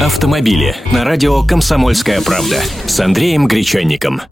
Автомобили на радио «Комсомольская правда» с Андреем Гречанником.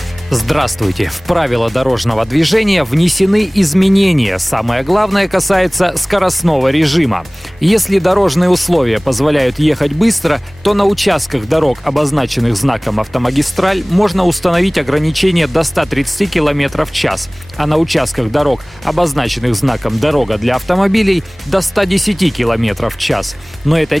Здравствуйте. В правила дорожного движения внесены изменения. Самое главное касается скоростного режима. Если дорожные условия позволяют ехать быстро, то на участках дорог, обозначенных знаком автомагистраль, можно установить ограничение до 130 км в час, а на участках дорог, обозначенных знаком «Дорога для автомобилей», до 110 км в час. Но это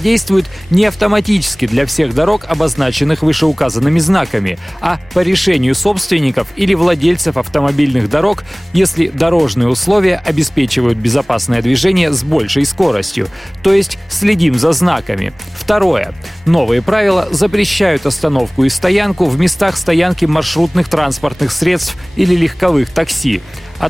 действует не автоматически для всех дорог, обозначенных вышеуказанными знаками, а по решению собственников или владельцев автомобильных дорог, если дорожные условия обеспечивают безопасное движение с большей скоростью. То есть следим за знаками. Второе. Новые правила запрещают остановку и стоянку в местах стоянки маршрутных транспортных средств или легковых такси а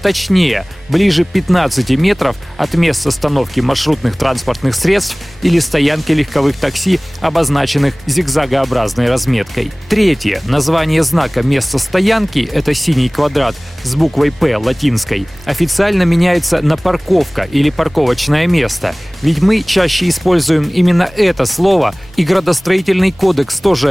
точнее ближе 15 метров от мест остановки маршрутных транспортных средств или стоянки легковых такси, обозначенных зигзагообразной разметкой. Третье. Название знака места стоянки – это синий квадрат с буквой «П» латинской – официально меняется на «парковка» или «парковочное место». Ведь мы чаще используем именно это слово, и градостроительный кодекс тоже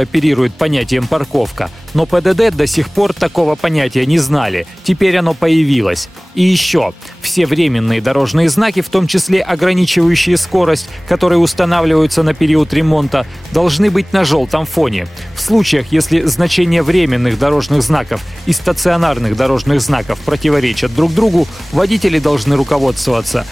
оперирует понятием «парковка». Но ПДД до сих пор такого понятия не знали. Теперь оно появилось. И еще, все временные дорожные знаки, в том числе ограничивающие скорость, которые устанавливаются на период ремонта, должны быть на желтом фоне. В случаях, если значения временных дорожных знаков и стационарных дорожных знаков противоречат друг другу, водители должны руководствоваться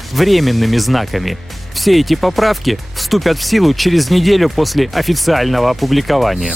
временными знаками. Все эти поправки вступят в силу через неделю после официального опубликования.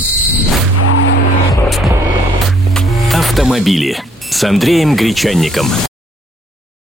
Автомобили с Андреем Гречанником.